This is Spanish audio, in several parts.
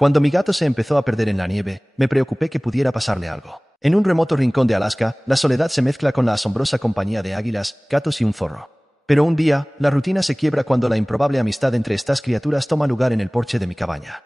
Cuando mi gato se empezó a perder en la nieve, me preocupé que pudiera pasarle algo. En un remoto rincón de Alaska, la soledad se mezcla con la asombrosa compañía de águilas, gatos y un zorro. Pero un día, la rutina se quiebra cuando la improbable amistad entre estas criaturas toma lugar en el porche de mi cabaña.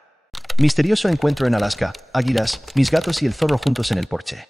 Misterioso encuentro en Alaska, águilas, mis gatos y el zorro juntos en el porche.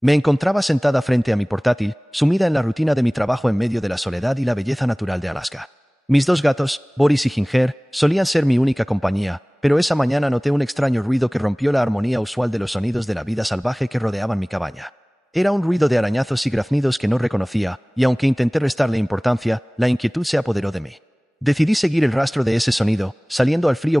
Me encontraba sentada frente a mi portátil, sumida en la rutina de mi trabajo en medio de la soledad y la belleza natural de Alaska. Mis dos gatos, Boris y Ginger, solían ser mi única compañía, pero esa mañana noté un extraño ruido que rompió la armonía usual de los sonidos de la vida salvaje que rodeaban mi cabaña. Era un ruido de arañazos y graznidos que no reconocía, y aunque intenté restarle importancia, la inquietud se apoderó de mí. Decidí seguir el rastro de ese sonido, saliendo al frío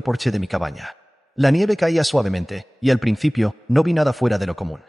porche de mi cabaña. La nieve caía suavemente, y al principio no vi nada fuera de lo común.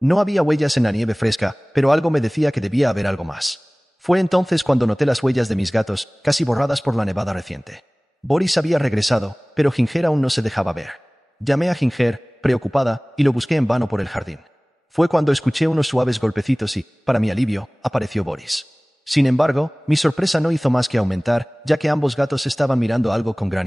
No había huellas en la nieve fresca, pero algo me decía que debía haber algo más. Fue entonces cuando noté las huellas de mis gatos, casi borradas por la nevada reciente. Boris había regresado, pero Ginger aún no se dejaba ver. Llamé a Ginger, preocupada, y lo busqué en vano por el jardín. Fue cuando escuché unos suaves golpecitos y, para mi alivio, apareció Boris. Sin embargo, mi sorpresa no hizo más que aumentar, ya que ambos gatos estaban mirando algo con gran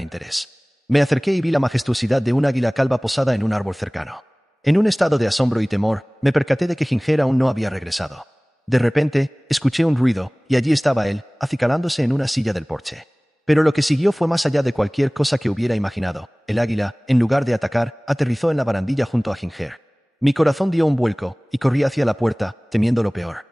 interés. Me acerqué y vi la majestuosidad de un águila calva posada en un árbol cercano. En un estado de asombro y temor, me percaté de que Ginger aún no había regresado. De repente, escuché un ruido, y allí estaba él, acicalándose en una silla del porche. Pero lo que siguió fue más allá de cualquier cosa que hubiera imaginado. El águila, en lugar de atacar, aterrizó en la barandilla junto a Ginger. Mi corazón dio un vuelco, y corrí hacia la puerta, temiendo lo peor.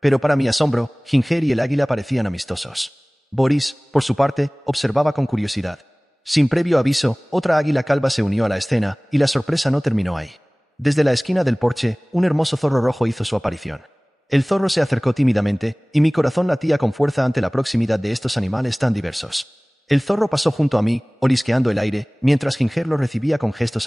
Pero para mi asombro, Ginger y el águila parecían amistosos. Boris, por su parte, observaba con curiosidad. Sin previo aviso, otra águila calva se unió a la escena, y la sorpresa no terminó ahí. Desde la esquina del porche, un hermoso zorro rojo hizo su aparición. El zorro se acercó tímidamente, y mi corazón latía con fuerza ante la proximidad de estos animales tan diversos. El zorro pasó junto a mí, olisqueando el aire, mientras Ginger lo recibía con gestos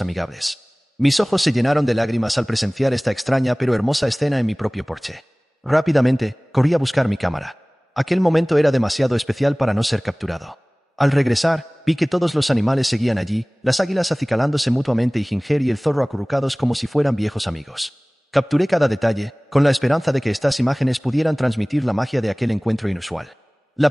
amigables. Mis ojos se llenaron de lágrimas al presenciar esta extraña pero hermosa escena en mi propio porche. Rápidamente, corrí a buscar mi cámara. Aquel momento era demasiado especial para no ser capturado. Al regresar, vi que todos los animales seguían allí, las águilas acicalándose mutuamente y Ginger y el zorro acurrucados como si fueran viejos amigos. Capturé cada detalle, con la esperanza de que estas imágenes pudieran transmitir la magia de aquel encuentro inusual. La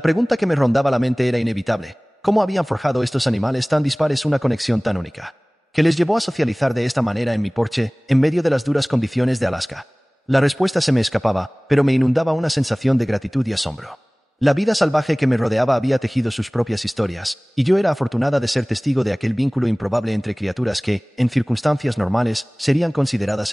pregunta que me rondaba la mente era inevitable. ¿Cómo habían forjado estos animales tan dispares una conexión tan única? Que les llevó a socializar de esta manera en mi porche, en medio de las duras condiciones de Alaska. La respuesta se me escapaba, pero me inundaba una sensación de gratitud y asombro. La vida salvaje que me rodeaba había tejido sus propias historias, y yo era afortunada de ser testigo de aquel vínculo improbable entre criaturas que, en circunstancias normales, serían consideradas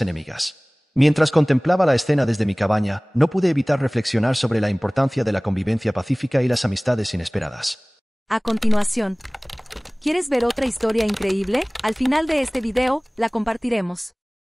enemigas. Mientras contemplaba la escena desde mi cabaña, no pude evitar reflexionar sobre la importancia de la convivencia pacífica y las amistades inesperadas. A continuación, ¿quieres ver otra historia increíble? Al final de este video, la compartiremos.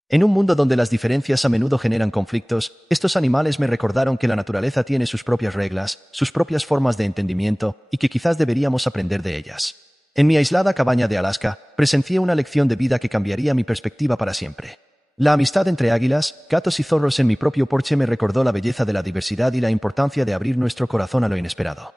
En un mundo donde las diferencias a menudo generan conflictos, estos animales me recordaron que la naturaleza tiene sus propias reglas, sus propias formas de entendimiento, y que quizás deberíamos aprender de ellas. En mi aislada cabaña de Alaska, presencié una lección de vida que cambiaría mi perspectiva para siempre. La amistad entre águilas, gatos y zorros en mi propio porche me recordó la belleza de la diversidad y la importancia de abrir nuestro corazón a lo inesperado.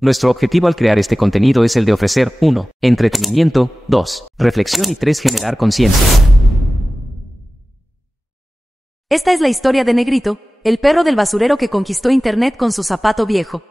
Nuestro objetivo al crear este contenido es el de ofrecer 1. Entretenimiento, 2. Reflexión y 3. Generar conciencia. Esta es la historia de Negrito, el perro del basurero que conquistó Internet con su zapato viejo.